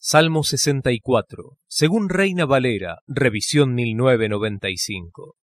Salmo 64, según Reina Valera, revisión 1995.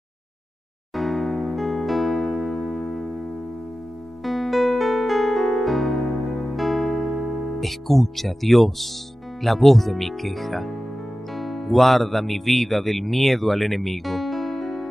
Escucha, Dios, la voz de mi queja. Guarda mi vida del miedo al enemigo.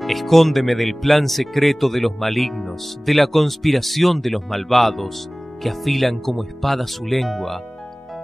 Escóndeme del plan secreto de los malignos, de la conspiración de los malvados, que afilan como espada su lengua,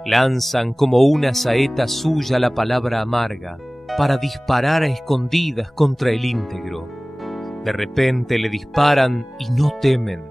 lanzan como una saeta suya la palabra amarga, para disparar a escondidas contra el íntegro. De repente le disparan y no temen.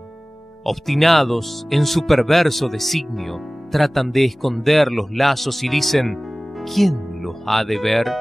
Obstinados en su perverso designio, tratan de esconder los lazos y dicen, ¿quién los ha de ver?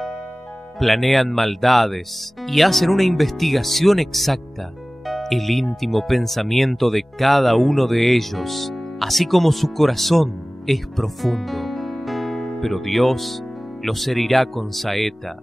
Planean maldades y hacen una investigación exacta, el íntimo pensamiento de cada uno de ellos, así como su corazón es profundo. Pero Dios los herirá con saeta.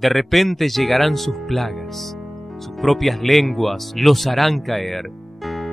De repente llegarán sus plagas, sus propias lenguas los harán caer.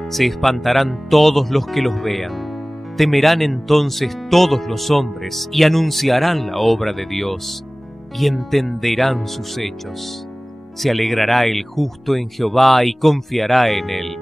Se espantarán todos los que los vean. Temerán entonces todos los hombres y anunciarán la obra de Dios y entenderán sus hechos. Se alegrará el justo en Jehová y confiará en él.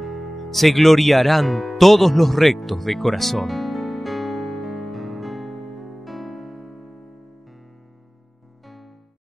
Se gloriarán todos los rectos de corazón